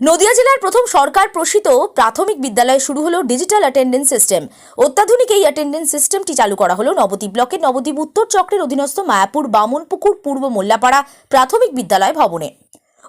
নদিয়া জেলার প্রথম সরকার প্রসিত প্রাথমিক বিদ্যালয়ে শুরু হলো ডিজিটাল অ্যাটেন্ডেন্স সিস্টেম। অত্যাধুনিক এই অ্যাটেন্ডেন্স সিস্টেমটি চালু করা হলো নবদ্বীপ ব্লকের নবদ্বীপ উত্তর চক্রের অধীনস্থ মায়াপুর বামনপুকুর পূর্ব মোল্লাপাড়া প্রাথমিক বিদ্যালয় ভবনে।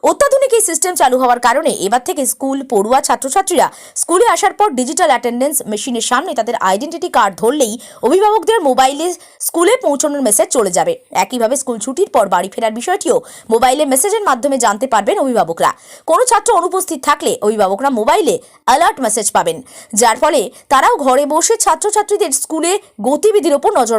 অত্যাধুনিক এই সিস্টেম চালু হওয়ার কারণে এবার থেকে স্কুল, পড়ুয়া ছাত্রছাত্রীরা স্কুলে আসার পর ডিজিটাল অ্যাটেন্ডেন্স মেশিনের সামনে তাদের আইডেন্টিটি কার্ড ধরলেই অভিভাবকদের মোবাইলে স্কুলে পৌঁছানোর মেসেজ চলে যাবে। একইভাবে স্কুল ছুটির পর বাড়ি ফেরার বিষয়টিও মোবাইলে মেসেজের মাধ্যমে জানতে পারবেন অভিভাবকরা। কোনো ছাত্র অনুপস্থিত থাকলে অভিভাবকরা মোবাইলে অ্যালার্ট মেসেজ পাবেন, যার ফলে তারাও ঘরে বসে ছাত্রছাত্রীদের স্কুলে গতিবিধির ওপর নজর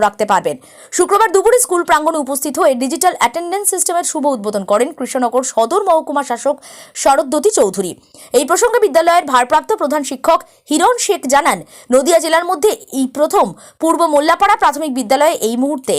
রাখতে পারবেন। শুক্রবার দুপুরে স্কুল প্রাঙ্গণে উপস্থিত হয়ে ডিজিটাল অ্যাটেন্ডেন্স সিস্টেমের শুভ উদ্বোধন করেন কৃষ্ণনগর সদর মহকুমা শাসক শরৎদ্যোতি চৌধুরী। এই প্রসঙ্গে বিদ্যালয়ের ভারপ্রাপ্ত প্রধান শিক্ষক হিরণ শেখ জানান, নদিয়া জেলার মধ্যে এই প্রথম পূর্ব মোল্লাপাড়া প্রাথমিক বিদ্যালয়ে এই মুহূর্তে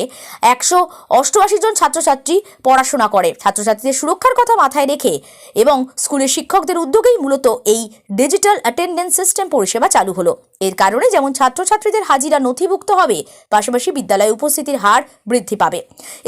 একশো অষ্টআশি জন ছাত্রছাত্রী পড়াশোনা করে। ছাত্রছাত্রীদের সুরক্ষার কথা মাথায় রেখে এবং স্কুলের শিক্ষকদের উদ্যোগেই মূলত এই ডিজিটাল অ্যাটেন্ডেন্স সিস্টেম পরিষেবা চালু হলো। এর কারণে যেমন ছাত্রছাত্রীদের হাজিরা নথিভুক্ত হবে, পাশাপাশি বিদ্যালয়ে উপস্থিতির হার বৃদ্ধি পাবে।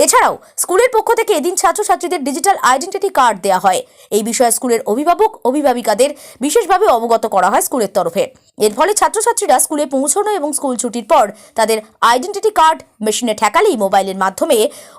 এছাড়াও, স্কুলের পক্ষ থেকে এদিন ছাত্রছাত্রীদের ডিজিটাল আইডেন্টিটি কার্ড দেওয়া হয়। এই বিষয়ে স্কুলের অভিভাবক, অভিভাবিকাদের বিশেষভাবে অবগত করা হয় স্কুলের তরফে। এর ফলে ছাত্রছাত্রীরা স্কুলে পৌঁছানো এবং স্কুল ছুটির পর তাদের আইডেন্টিটি কার্ড মেশিনে ঠেকালেই মোবাইলের মাধ্যমে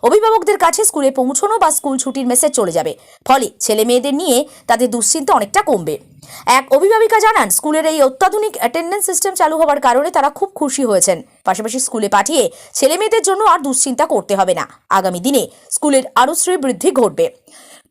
অভিভাবকদের কাছে স্কুলে পৌঁছানো বা স্কুল ছুটির মেসেজ চলে যাবে। ফলে ছেলে মেয়েদের নিয়ে তাদের দুশ্চিন্তা অনেকটা কমবে। এক অভিভাবিকা জানান, স্কুলের এই অত্যাধুনিক অ্যাটেন্ডেন্স সিস্টেম চালু হওয়ার কারণে তারা খুব খুশি হয়েছেন। পাশাপাশি স্কুলে পাঠিয়ে ছেলে মেয়েদের জন্য আর দুশ্চিন্তা করতে হবে না। আগামী দিনে স্কুলের আরও শ্রী বৃদ্ধি ঘটবে।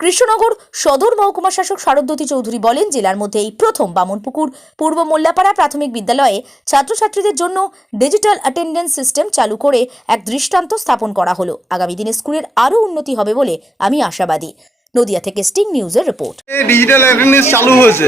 কৃষ্ণনগর সদর মহকুমা শাসক শারদ্বতী চৌধুরী বলেন, জেলার মধ্যে এই প্রথম বামনপুকুর পূর্ব মোল্লাপাড়া প্রাথমিক বিদ্যালয়ে ছাত্রছাত্রীদের জন্য ডিজিটাল অ্যাটেন্ডেন্স সিস্টেম চালু করে এক দৃষ্টান্ত স্থাপন করা হলো। আগামী দিনে স্কুলের আরও উন্নতি হবে বলে আমি আশাবাদী। নদিয়া থেকে স্টিং নিউজের রিপোর্ট ডিজিটাল অ্যাটেন্ডেন্স চালু হয়েছে।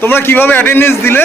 তোমরা কীভাবে অ্যাটেন্ডেন্স দিলে?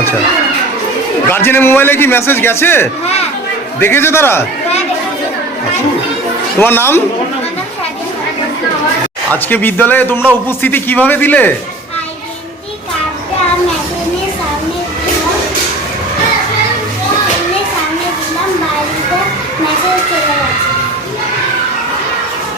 আচ্ছা। গার্জেনের মোবাইলে কি মেসেজ গেছে? হ্যাঁ। দেখেছে তারা? হ্যাঁ তোমার নাম? আজকে বিদ্যালয়ে তোমরা উপস্থিতি কীভাবে দিলে?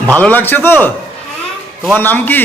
ভালো লাগছে তো? তোমার নাম কি?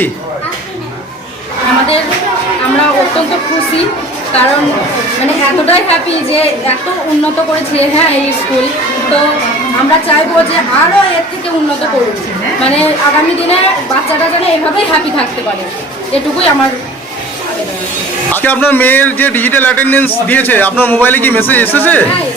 আমাদের আমরা অত্যন্ত খুশি কারণ মানে এতটাই হ্যাপি যে এত উন্নত করেছে হ্যাঁ এই স্কুল তো আমরা চাইব যে আরও এর থেকে উন্নত করুক। মানে আগামী দিনে বাচ্চাটা যেন এভাবেই হ্যাপি থাকতে পারে। এটুকুই আমার আজকে আপনার মেয়ের যে ডিজিটাল অ্যাটেন্ডেন্স দিয়েছে আপনার মোবাইলে কি মেসেজ এসেছে? হ্যাঁ,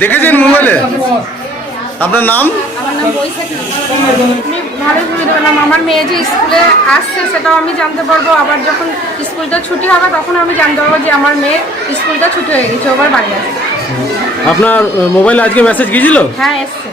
দেখেছেন মোবাইলে আপনার নাম? আমার নাম বৈশাখী। আমি ভালো সুবিধা পেলাম আমার মেয়ে যে স্কুলে আসছে সেটাও আমি জানতে পারব। আবার যখন স্কুলটা ছুটি হবে তখন আমি জানতে পারব যে আমার মেয়ে স্কুলটা ছুটি হয়ে গেছে ওবার বাড়ি আসছে। আপনার মোবাইলে আজকে মেসেজ গিয়েছিল? হ্যাঁ এসছে।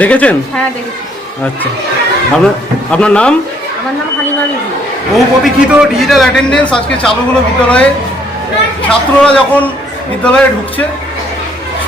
দেখেছেন? হ্যাঁ দেখেছি। আচ্ছা। আপনার আপনার নাম? আমার নাম হালিমা বিবি বহু প্রতীক্ষিত ডিজিটাল অ্যাটেন্ডেন্স আজকে চালু হলো বিদ্যালয়ে। ছাত্ররা যখন বিদ্যালয়ে ঢুকছে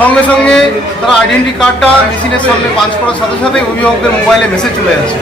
সঙ্গে সঙ্গে তারা আইডেন্টি কার্ডটা মেশিনের সামনে পাঞ্চ করার সাথে সাথে অভিভাবকদের মোবাইলে মেসেজ চলে যাচ্ছে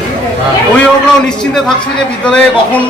অভিভাবকরাও নিশ্চিন্তে থাকছে যে বিদ্যালয়ে কখন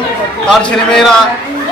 তার ছেলেমেয়েরা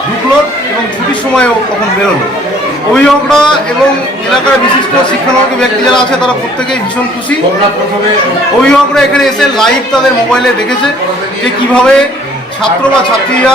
ঢুকলো এবং ছুটির সময়ও কখন বেরোলো। অভিভাবকরা এবং এলাকার বিশিষ্ট শিক্ষানবিক ব্যক্তি যারা আছে, তারা প্রত্যেকেই ভীষণ খুশি। অভিভাবকরা এখানে এসে লাইভ তাদের মোবাইলে দেখেছে যে কীভাবে ছাত্র বা ছাত্রীরা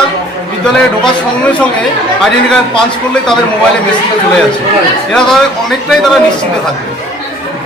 বিদ্যালয়ে ঢোকার সঙ্গে সঙ্গে আইডেন্টি কার্ড পাঞ্চ করলেই তাদের মোবাইলে মেসেজটা চলে যাচ্ছে। এরা তাদের অনেকটাই তারা নিশ্চিন্তে থাকবে।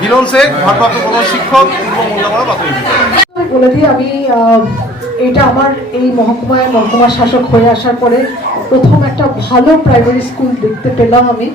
হিরণ শেখ, ভারপ্রাপ্ত প্রধান শিক্ষক, পূর্ব মোল্লাপাড়া প্রাথমিক বিদ্যালয়। বলে দিই, আমি এটা আমার এই মহকুমায় মহকুমা শাসক হয়ে আসার পরে প্রথম একটা ভালো প্রাইমারি স্কুল দেখতে পেলাম আমি।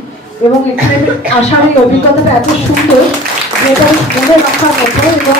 এবং এখানে আসার এই অভিজ্ঞতাটা এত সুন্দর যে এটা মনে রাখার মতো এবং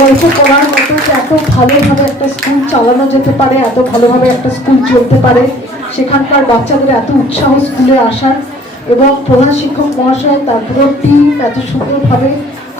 গল্প করার মতো এত ভালোভাবে একটা স্কুল চালানো যেতে পারে, এত ভালোভাবে একটা স্কুল চলতে পারে। সেখানকার বাচ্চাদের এত উৎসাহ স্কুলে আসার। এবং প্রধান শিক্ষক মহাশয় তার টিম এত সুন্দরভাবে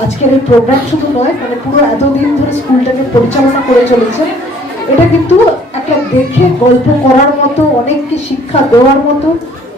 আজকের এই প্রোগ্রাম শুধু নয় মানে পুরো এতদিন ধরে স্কুলটাকে পরিচালনা করে চলেছে। এটা কিন্তু একটা দেখে গল্প করার মতো, অনেককে শিক্ষা দেওয়ার মতো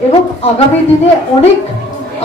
এবং আগামী দিনে অনেক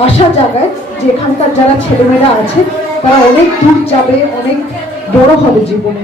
আশা জাগায় যে এখানকার যারা ছেলেমেয়েরা আছে তারা অনেক দূর যাবে, অনেক বড় হবে জীবনে।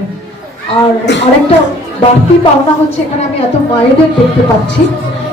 আর আরেকটা বাড়তি পাওনা হচ্ছে, এখানে আমি এত মায়েদের দেখতে পাচ্ছি।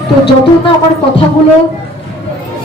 তো যত না আমার কথাগুলো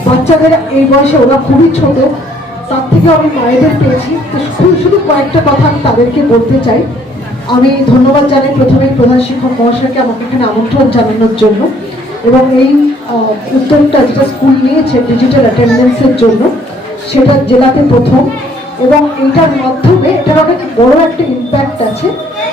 বাচ্চাদের এই বয়সে ওরা খুবই ছোট, তার থেকে আমি মায়েদের পেয়েছি। তো শুধু শুধু কয়েকটা কথা আমি তাদেরকে বলতে চাই। আমি ধন্যবাদ জানাই প্রথমে প্রধান শিক্ষক মহাশয়কে আমাকে এখানে আমন্ত্রণ জানানোর জন্য এবং এই উদ্যোগটা যেটা স্কুল নিয়েছে ডিজিটাল অ্যাটেন্ডেন্সের জন্য, সেটা জেলাতে প্রথম। এবং এইটার মাধ্যমে, এটার অনেক বড় একটা ইম্প্যাক্ট আছে।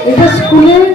এটা স্কুলের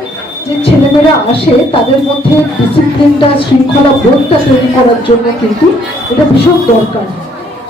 যে ছেলেমেয়েরা আসে, তাদের মধ্যে ডিসিপ্লিনটা শৃঙ্খলা বোধটা তৈরি করার জন্য কিন্তু এটা ভীষণ দরকার।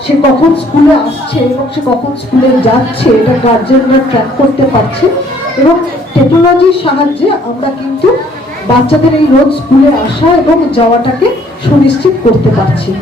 সে কখন স্কুলে আসছে এবং সে কখন স্কুলে যাচ্ছে, এটা গার্জেনরা ট্র্যাক করতে পারছে। এবং টেকনোলজির সাহায্যে আমরা কিন্তু বাচ্চাদের এই রোজ স্কুলে আসা এবং যাওয়াটাকে সুনিশ্চিত করতে পারছি।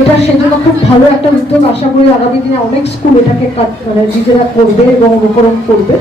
এটা সেজন্য খুব ভালো একটা উদ্যোগ। আশা করি আগামী দিনে অনেক স্কুল এটাকে মানে নিজেরা করবে এবং অনুকরণ করবে।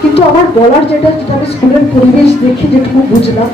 কিন্তু আমার বলার যেটা যেটা আমি স্কুলের পরিবেশ দেখে যেটুকু বুঝলাম,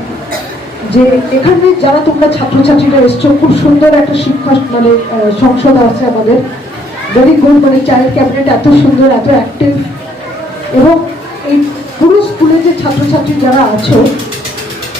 যে এখানে যারা তোমরা ছাত্রছাত্রীরা এসছো, খুব সুন্দর একটা শিক্ষা মানে সংসদ আছে আমাদের। ভেরি গুড মানে চাইল্ড ক্যাবিনেট এত সুন্দর, এত অ্যাক্টিভ এবং এই পুরো স্কুলে যে ছাত্রছাত্রী যারা আছো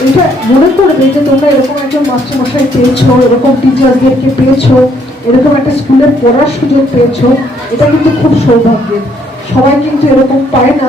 এটা মনে করবে যে তোমরা এরকম একজন মাস্টারমশাই পেয়েছ, এরকম টিচারদেরকে পেয়েছ, এরকম একটা স্কুলে পড়ার সুযোগ পেয়েছ, এটা কিন্তু খুব সৌভাগ্যের। সবাই কিন্তু এরকম পায় না।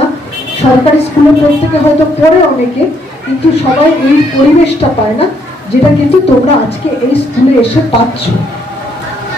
সরকারি স্কুলে প্রত্যেকে হয়তো পড়ে অনেকে, কিন্তু সবাই এই পরিবেশটা পায় না, যেটা কিন্তু তোমরা আজকে এই স্কুলে এসে পাচ্ছ।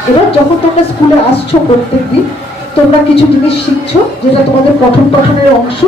এবার যখন তোমরা স্কুলে আসছো প্রত্যেক দিন তোমরা কিছু জিনিস শিখছো, যেটা তোমাদের পঠন পাঠনের অংশ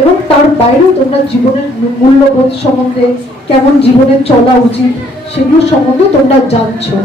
এবং তার বাইরেও তোমরা জীবনের মূল্যবোধ সম্বন্ধে কেমন জীবনে চলা উচিত সেগুলো সম্বন্ধে তোমরা জানছো।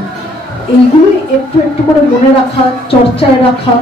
এইগুলোই একটু একটু করে মনে রাখা, চর্চায় রাখা,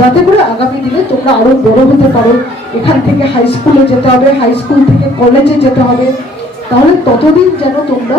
যাতে করে আগামী দিনে তোমরা আরও বড় হতে পারো। এখান থেকে হাই স্কুলে যেতে হবে হাই স্কুল থেকে কলেজে যেতে হবে। তাহলে ততদিন যেন তোমরা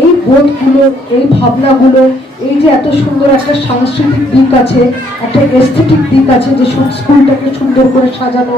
এই বোধগুলো, এই ভাবনাগুলো, এই যে এত সুন্দর একটা সাংস্কৃতিক দিক আছে, একটা এস্থেটিক দিক আছে যে স্কুলটাকে সুন্দর করে সাজানো